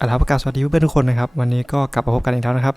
อาลาประกาศสวัสดีเพื่อนทุกคนนะครับวันนี้ก็กลับมาพบกันอีกแล้วนะครับ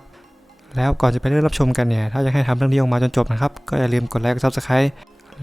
แล้วก่อนจะไปเริ่มรับชมกันเนี่ยถ้าอยากให้ทำเรื่องนี้ออกมาจนจบนะครับก็อย่าลืมกดไลค์กดซับสไครต์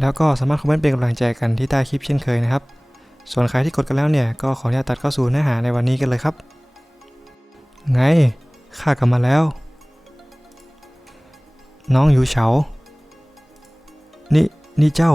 แล้วก็สามารถคอมเมนต์เป็นกำลังใจกันที่ใต้คลิปเช่นเคยนะครับ ส่วนใครที่กดกันแล้วเนี่ยก็ขออนุญาตตัดเข้าสู่เนื้อหาในวันนี้กันเลยครับ ไงข้ากลับมาแล้ว น้องอยู่เฉานี่นี่เจ้า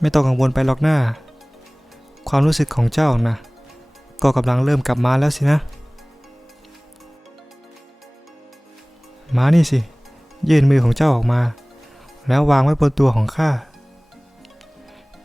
ไม่ต้องกังวลไปหรอกหน้า ความรู้สึกของเจ้านะ ก็กำลังเริ่มกลับมาแล้วสินะ มานี่สิ ยื่นมือของเจ้าออกมา แล้ววางไว้บนตัวของข้า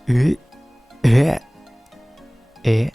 อือเอ๊ะเอ๊ะ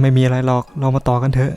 ไม่มีอะไรหรอก เรามาต่อกันเถอะ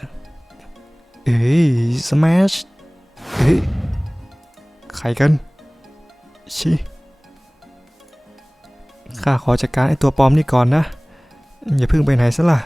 เอ้ยสมาชเอ้ยใครกัน ชิ ข้าขอจัดการไอ้ตัวปลอมนี่ก่อนนะ อย่าเพิ่งไปไหนซะล่ะ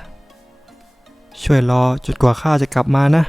ช่วยรอจุดกว่าข้าจะกลับมานะ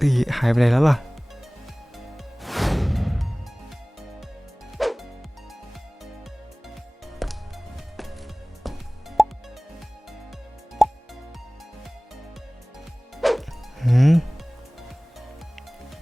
อีหายไปไหนแล้วล่ะ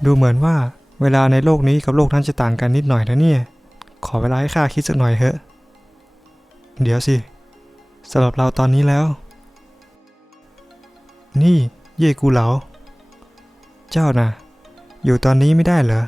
ดูเหมือนว่าเวลาในโลกนี้กับโลกนั้นจะต่างกันนิดหน่อยนะเนี่ย ขอเวลาให้ข้าคิดสักหน่อยเถอะ เดี๋ยวสิสำหรับเราตอนนี้แล้ว นี่เย่กูเหลา เจ้าน่ะ อยู่ตอนนี้ไม่ได้เหรอ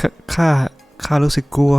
ขข้า ข้ารู้สึกกลัว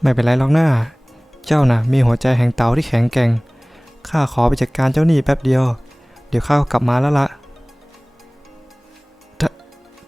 ไม่เป็นไรหรอกหน้า เจ้าน่ะมีหัวใจแห่งเต่าที่แข็งแกร่ง ข้าขอไปจัดการเจ้าหนี้แป๊บเดียว เดี๋ยวข้าก็กลับมาแล้วละถ้า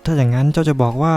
ถ้าอย่างนั้นเจ้าจะบอกว่า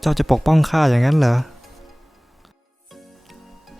เจ้าจะปกป้องข้าอย่างนั้นเหรอ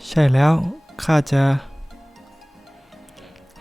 ใช่แล้วข้าจะ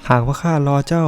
หากว่าข้ารอเจ้า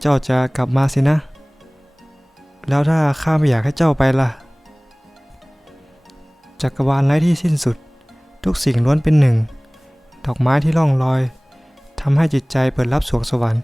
เจ้าจะกลับมาสินะ แล้วถ้าข้าไม่อยากให้เจ้าไปล่ะ จักรวาลไร้ที่สิ้นสุด ทุกสิ่งล้วนเป็นหนึ่ง ดอกไม้ที่ล่องลอย ทำให้จิตใจเปิดรับสวงสวรรค์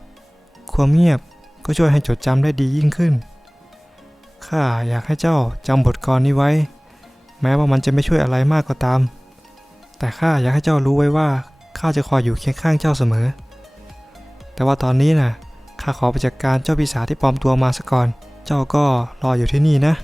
ความเงียบก็ช่วยให้จดจำได้ดียิ่งขึ้น ข้าอยากให้เจ้าจำบทกลนี้ไว้ แม้ว่ามันจะไม่ช่วยอะไรมากก็ตาม แต่ข้าอยากให้เจ้ารู้ไว้ว่าข้าจะคอยอยู่เคียงข้างเจ้าเสมอ แต่ว่าตอนนี้น่ะข้าขอไปจัดการเจ้าปีศาจที่ปลอมตัวมาซะก่อน เจ้าก็รออยู่ที่นี่นะ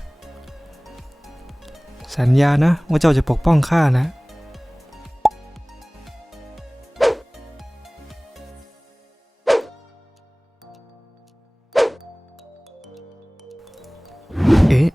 สัญญานะว่าเจ้าจะปกป้องข้านะ เอ๊ะ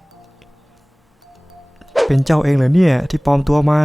เป็นเจ้าเองเหรอเนี่ย ที่ปลอมตัวมา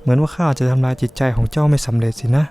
เหมือนว่าข้าจะทำลายจิตใจของเจ้าไม่สำเร็จสินะ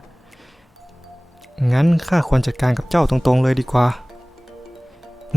งั้นข้าควรจัดการกับเจ้าตรงๆเลยดีกว่า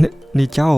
นี่นี่เจ้า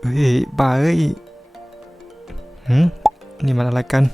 เฮ้ยบ้าเอ้ยนี่มันอะไรกัน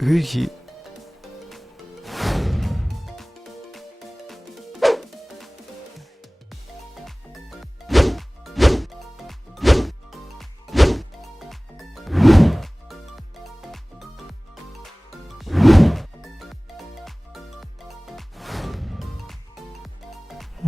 เฮ้ย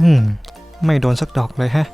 อืม ไม่โดนสักดอกเลยแฮะ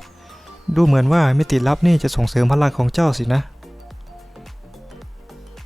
ดูเหมือนว่ามิติลับนี่จะส่งเสริมพลังของเจ้าสินะ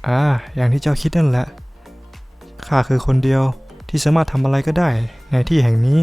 อ่า อย่างที่เจ้าคิดนั่นแหละ ข้าคือคนเดียวที่สามารถทำอะไรก็ได้ในที่แห่งนี้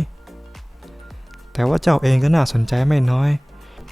แต่ว่าเจ้าเองก็น่าสนใจไม่น้อย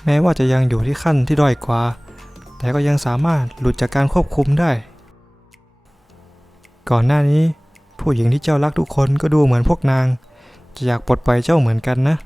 แม้ว่าจะยังอยู่ที่ขั้นที่ด้อยกว่า แต่ก็ยังสามารถหลุดจากการควบคุมได้ ก่อนหน้านี้ ผู้หญิงที่เจ้ารักทุกคนก็ดูเหมือนพวกนาง จะอยากปลดปล่อยเจ้าเหมือนกันนะ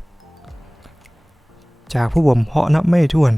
จากผู้บ่มเพาะนับไม่ถ้วน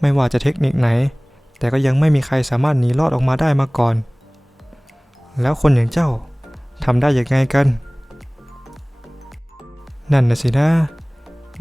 ไม่ว่าจะเทคนิคไหน แต่ก็ยังไม่มีใครสามารถหนีรอดออกมาได้มาก่อน แล้วคนอย่างเจ้าทำได้อย่างไงกัน นั่นนะสินะ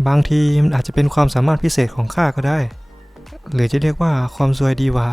บางทีมันอาจจะเป็นความสามารถพิเศษของข้าก็ได้ หรือจะเรียกว่าความซวยดีวะ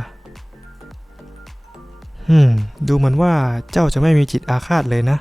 ฮึมดูเหมือนว่าเจ้าจะไม่มีจิตอาฆาตเลยนะ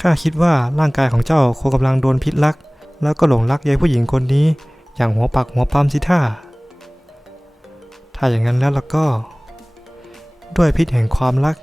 ข้าคิดว่าร่างกายของเจ้าคงกำลังโดนพิษลัก แล้วก็หลงรักยายผู้หญิงคนนี้ อย่างหัวปักหัวปั๊มสิท่า ถ้าอย่างนั้นแล้วล่ะก็ ด้วยพิษแห่งความรัก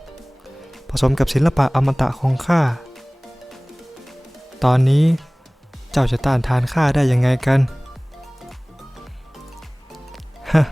พสมกับศิลปะอมตะของข้า ตอนนี้เจ้าจะต้านทานข้าได้ยังไงกันฮะ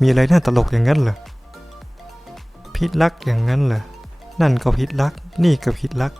มีอะไรน่าตลกอย่างนั้นเหรอพิษลักอย่างนั้นเหรอ นั่นก็พิษลัก นี่ก็พิษลัก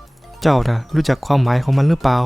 เจ้านะรู้จักความหมายของมันหรือเปล่า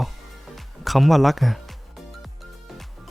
คำว่ารักอะ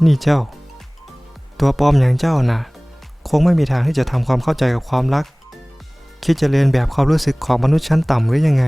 นี่เจ้า ตัวปลอมอย่างเจ้านะคงไม่มีทางที่จะทำความเข้าใจกับความรัก คิดจะเรียนแบบความรู้สึกของมนุษย์ชั้นต่ำหรือยังไง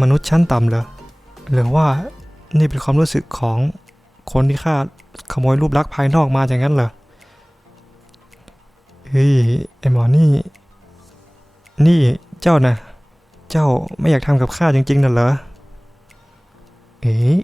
มนุษย์ชั้นต่ำเหรอหรือว่านี่เป็นความรู้สึกของคนที่ข้าขโมยรูปลักษณ์ภายนอกมาอย่างนั้นเหรอ ฮ้ยไอหมอนี่ นี่เจ้านะเจ้าไม่อยากทำกับข้าจริงๆน่ะเหรอ เอ๊ะ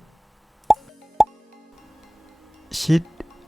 ชิด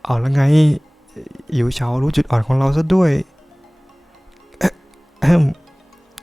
เอาล้วไงหยิวเฉารู้จุดอ่อนของเราซะด้วยเอ๊ะ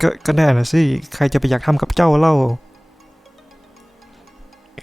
ก็ก็แน่นะสิ ใครจะไปอยากทำกับเจ้าเล่า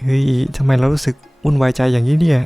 เฮ้ยทำไมเรารู้สึกวุ่นวายใจอย่างนี้เนี่ย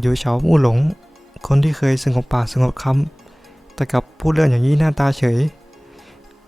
หยิวเฉามู่หลง คนที่เคยสงบปากสงบคำแต่กับพูดเรื่องอย่างนี้หน้าตาเฉย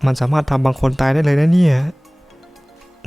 มันสามารถทำบางคนตายได้เลยนะเนี่ย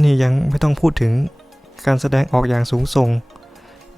นี่ยังไม่ต้องพูดถึงการแสดงออกอย่างสูงส่ง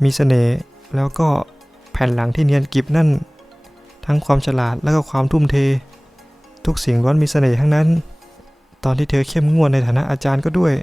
มีเสน่ห์แล้วก็แผ่นหลังที่เนียนกิบนั่น ทั้งความฉลาดและก็ความทุ่มเท ทุกสิ่งล้วนมีเสน่ห์ทั้งนั้น ตอนที่เธอเข้มงวดในฐานะอาจารย์ก็ด้วย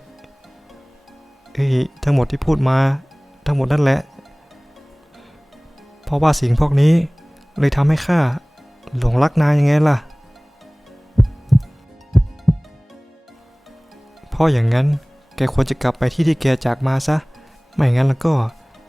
เอ้ยทั้งหมดที่พูดมา ทั้งหมดนั่นแหละ ราะว่าสิ่งพวกนี้เลยทำให้ข้าหลงรักนายยังไงล่ะ เพราะอย่างนั้นแกควรจะกลับไปที่ที่แกจากมาซะ ไม่งั้นแล้วก็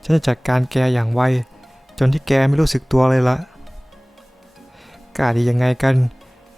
ฉันจะจัดการแกอย่างไว จนที่แกไม่รู้สึกตัวเลยละกล้าดียังไงกัน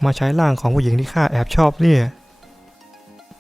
มาใช้ร่างของผู้หญิงที่ข้าแอบชอบเนี่ย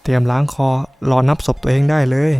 เตรียมล้างคอรอนับศพตัวเองได้เลย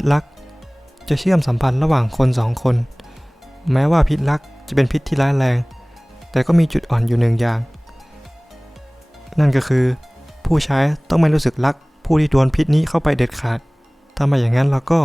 ษรัก จะเชื่อมสัมพันธ์ระหว่างคนสองคน แม้ว่าพิษรักจะเป็นพิษที่ร้ายแรง แต่ก็มีจุดอ่อนอยู่หนึ่งอย่าง นั่นก็คือ ผู้ใช้ต้องไม่รู้สึกรัก ผู้ที่โดนพิษนี้เข้าไปเด็ดขาด ถ้าไม่อย่างนั้นแล้วก็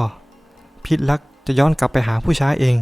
พิษรักจะย้อนกลับไปหาผู้ใช้เอง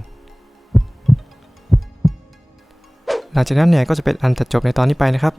หลังจากนั้นเนี่ยก็จะเป็นอันตัดจบในตอนนี้ไปนะครับ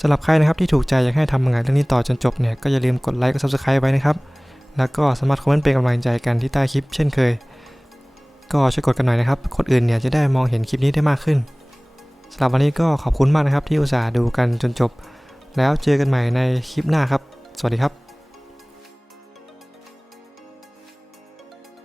สำหรับใครนะครับที่ถูกใจอยากให้ทำงานเรื่องนี้ต่อจนจบเนี่ยก็อย่าลืมกดไลค์กด subscribe ไว้นะครับ แล้วก็สามารถคอมเมนต์เป็นกำลังใจกันที่ใต้คลิปเช่นเคย ก็ช่วยกดกันหน่อยนะครับ คนอื่นเนี่ยจะได้มองเห็นคลิปนี้ได้มากขึ้นสำหรับวันนี้ก็ขอบคุณมากนะครับที่อุตส่าห์ดูกันจนจบ แล้วเจอกันใหม่ในคลิปหน้าครับ สวัสดีครับ